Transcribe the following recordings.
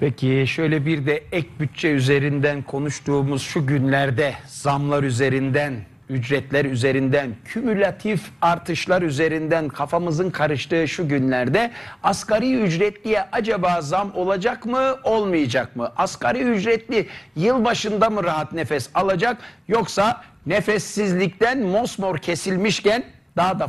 Peki şöyle bir de ek bütçe üzerinden konuştuğumuz şu günlerde zamlar üzerinden, ücretler üzerinden, kümülatif artışlar üzerinden kafamızın karıştığı şu günlerde asgari ücretliye acaba zam olacak mı, olmayacak mı? Asgari ücretli yılbaşında mı rahat nefes alacak yoksa nefessizlikten mosmor kesilmişken daha da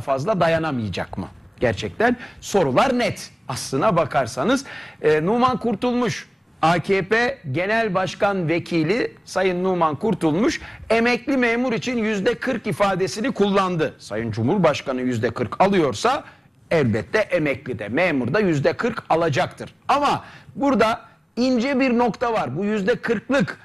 fazla dayanamayacak mı? Gerçekten sorular net. Aslına bakarsanız e, Numan Kurtulmuş AKP Genel Başkan Vekili Sayın Numan Kurtulmuş emekli memur için yüzde 40 ifadesini kullandı. Sayın Cumhurbaşkanı yüzde 40 alıyorsa elbette emekli de memur da yüzde 40 alacaktır. Ama burada ince bir nokta var. Bu yüzde 40'lık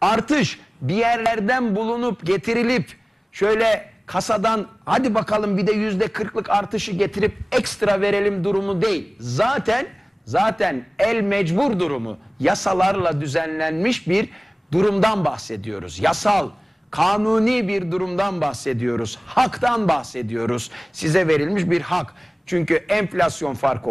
artış bir yerlerden bulunup getirilip şöyle kasadan hadi bakalım bir de yüzde kırklık artışı getirip ekstra verelim durumu değil. Zaten zaten el mecbur durumu yasalarla düzenlenmiş bir durumdan bahsediyoruz. Yasal, kanuni bir durumdan bahsediyoruz. Haktan bahsediyoruz. Size verilmiş bir hak. Çünkü enflasyon farkı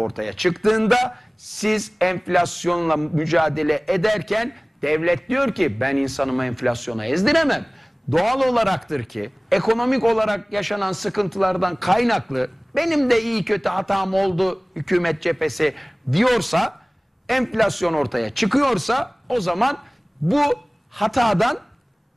ortaya çıktığında siz enflasyonla mücadele ederken devlet diyor ki ben insanımı enflasyona ezdiremem doğal olaraktır ki ekonomik olarak yaşanan sıkıntılardan kaynaklı benim de iyi kötü hatam oldu hükümet cephesi diyorsa enflasyon ortaya çıkıyorsa o zaman bu hatadan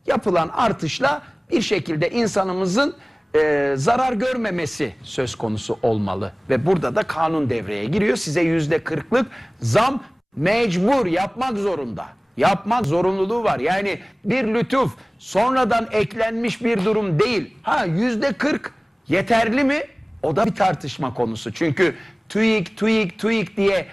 yapılan artışla bir şekilde insanımızın e, zarar görmemesi söz konusu olmalı. Ve burada da kanun devreye giriyor. Size yüzde kırklık zam mecbur yapmak zorunda yapmak zorunluluğu var. Yani bir lütuf sonradan eklenmiş bir durum değil. Ha yüzde kırk yeterli mi? O da bir tartışma konusu. Çünkü TÜİK, TÜİK, TÜİK diye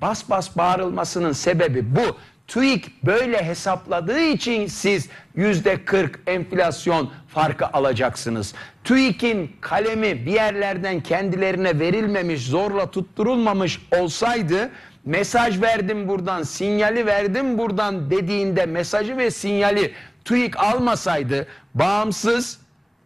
bas bas bağırılmasının sebebi bu. TÜİK böyle hesapladığı için siz yüzde 40 enflasyon farkı alacaksınız. TÜİK'in kalemi bir yerlerden kendilerine verilmemiş, zorla tutturulmamış olsaydı mesaj verdim buradan, sinyali verdim buradan dediğinde mesajı ve sinyali TÜİK almasaydı, bağımsız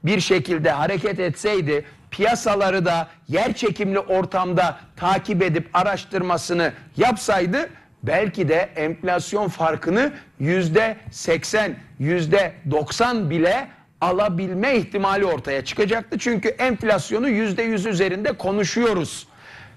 bir şekilde hareket etseydi, piyasaları da yer çekimli ortamda takip edip araştırmasını yapsaydı, belki de enflasyon farkını yüzde 80, yüzde 90 bile alabilme ihtimali ortaya çıkacaktı. Çünkü enflasyonu yüzde 100 üzerinde konuşuyoruz.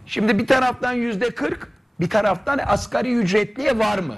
Şimdi bir taraftan yüzde 40, bir taraftan asgari ücretliye var mı?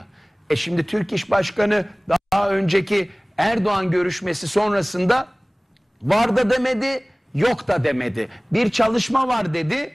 E şimdi Türk İş Başkanı daha önceki Erdoğan görüşmesi sonrasında var da demedi, yok da demedi. Bir çalışma var dedi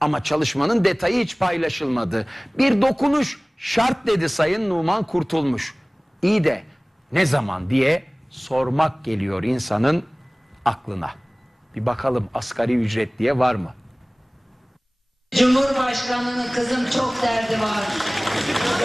ama çalışmanın detayı hiç paylaşılmadı. Bir dokunuş şart dedi Sayın Numan Kurtulmuş. İyi de ne zaman diye sormak geliyor insanın aklına. Bir bakalım asgari ücretliye var mı? Cumhurbaşkanının kızım çok derdi var.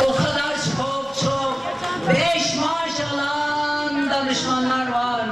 O kadar çok çok. Beş maaş alan danışmanlar var.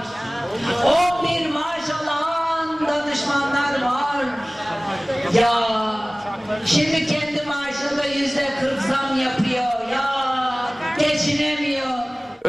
On bin maaş alan danışmanlar var. Ya şimdi kendi maaşında yüzde kırk zam yapıyor. Ya geçinemiyor.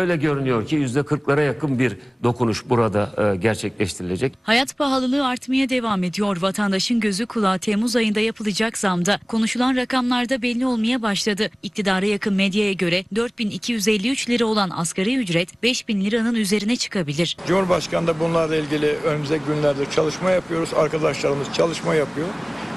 Öyle görünüyor ki yüzde kırklara yakın bir dokunuş burada e, gerçekleştirilecek. Hayat pahalılığı artmaya devam ediyor. Vatandaşın gözü kulağı Temmuz ayında yapılacak zamda. Konuşulan rakamlarda belli olmaya başladı. İktidara yakın medyaya göre 4253 lira olan asgari ücret 5000 liranın üzerine çıkabilir. Cumhurbaşkanı da bunlarla ilgili önümüzdeki günlerde çalışma yapıyoruz. Arkadaşlarımız çalışma yapıyor.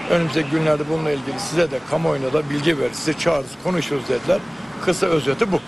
Önümüzdeki günlerde bununla ilgili size de kamuoyuna da bilgi verir. Sizi çağırırız, konuşuruz dediler. Kısa özeti bu.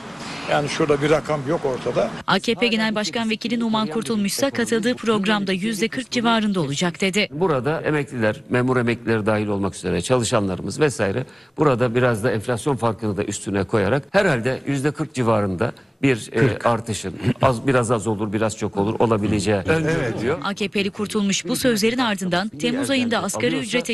Yani şurada bir rakam yok ortada. AKP Genel Başkan Vekili Numan Kurtulmuş ise katıldığı programda %40 civarında olacak dedi. Burada emekliler, memur emeklileri dahil olmak üzere çalışanlarımız vesaire burada biraz da enflasyon farkını da üstüne koyarak herhalde yüzde 40 civarında bir e, artışın az biraz az olur biraz çok olur olabileceği öngörülüyor. AKP'li Kurtulmuş bu sözlerin ardından Temmuz ayında asgari ücrete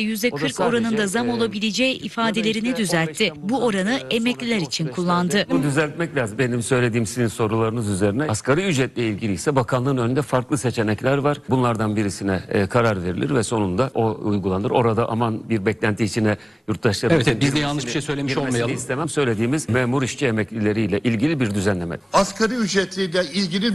%40 oranında zam olabileceği ifadelerini düzeltti. Bu oranı emekliler için kullandı. Bunu düzeltmek lazım. Benim söylediğim sizin sorularınız üzerine. Asgari ücretle ilgili ise bakanlığın önünde farklı seçenekler var. Bunlardan birisine e, karar verilir ve sonunda o uygulanır. Orada aman bir beklenti içine yurttaşlarımızın Evet, evet, biz de girmesini- yanlış bir şey söylemiş girmesini olmayalım. istemem. Söylediğimiz memur işçi emeklileriyle ilgili bir düzenleme. Asgari ücretiyle ilgili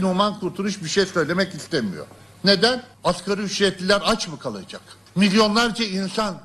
Numan Kurtuluş bir şey söylemek istemiyor. Neden? Asgari ücretliler aç mı kalacak? Milyonlarca insan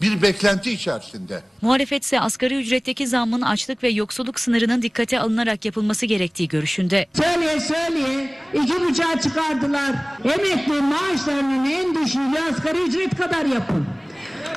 bir beklenti içerisinde. Muhalefet ise asgari ücretteki zammın açlık ve yoksulluk sınırının dikkate alınarak yapılması gerektiği görüşünde. Söyleye söyleye iki buçuğa çıkardılar. Emekli maaşlarının en düşüğü asgari ücret kadar yapın.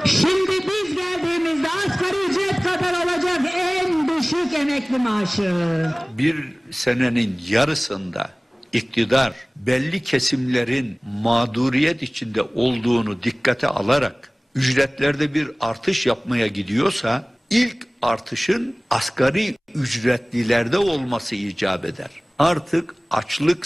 Şimdi biz geldiğimizde asgari ücret kadar olacak en düşük emekli maaşı. bir senenin yarısında iktidar belli kesimlerin mağduriyet içinde olduğunu dikkate alarak ücretlerde bir artış yapmaya gidiyorsa ilk artışın asgari ücretlilerde olması icap eder. Artık açlık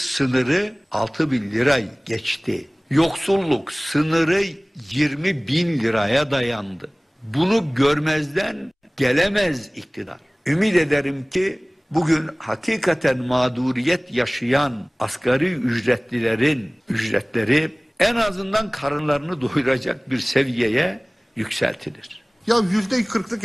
sınırı 6 bin lira geçti. Yoksulluk sınırı 20 bin liraya dayandı. Bunu görmezden gelemez iktidar. Ümit ederim ki bugün hakikaten mağduriyet yaşayan asgari ücretlilerin ücretleri en azından karınlarını doyuracak bir seviyeye yükseltilir. Ya yüzde kırklık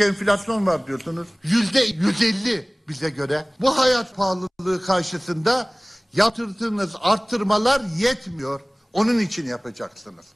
enflasyon var diyorsunuz. Yüzde yüz elli bize göre. Bu hayat pahalılığı karşısında yatırdığınız arttırmalar yetmiyor. Onun için yapacaksınız.